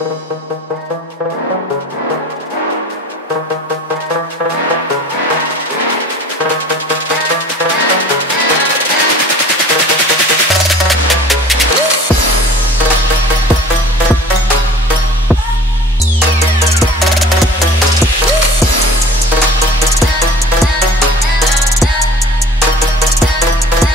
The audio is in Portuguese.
Música